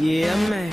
Yeah, man.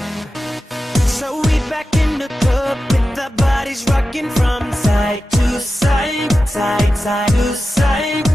So we back in the club with our bodies rocking from side to side, side, side to side.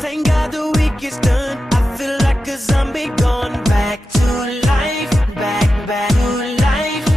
Thank God the week is done. I feel like a zombie gone back to life, back, back to life.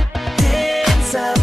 Hands up,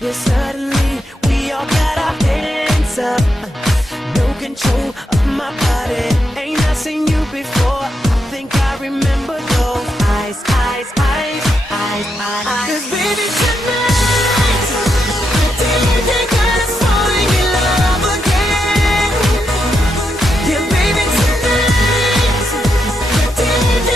yeah, suddenly we all got our hands up. No control of my eyes. Cause baby tonight,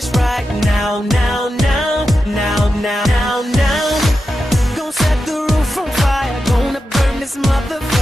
just right now, now, now, now, now, now, now. Gonna set the roof on fire. Gonna burn this motherfucker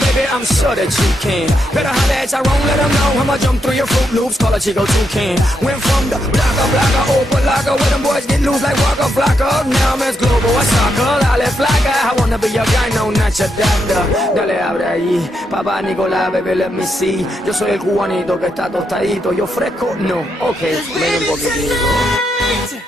baby, I'm sure that you can. Better holler at Tyrone, let him know I'ma jump through your Fruit Loops, call a Chico Toucan. Went from the blocker, blocker, open locker, where them boys get loose like Waka Flocka. Now I'm as global as soccer, dale flaca. I wanna be your guy, no, not your doctor. Dale, abre ahí, papá Nicolás, baby, let me see. Yo soy el cubanito que está tostadito, yo fresco, no. Ok, ven un poquitito. tonight,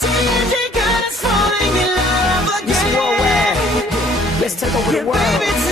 the DJ got us falling in love This again. worldwide. Let's take over the world.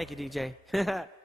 Thank you, DJ.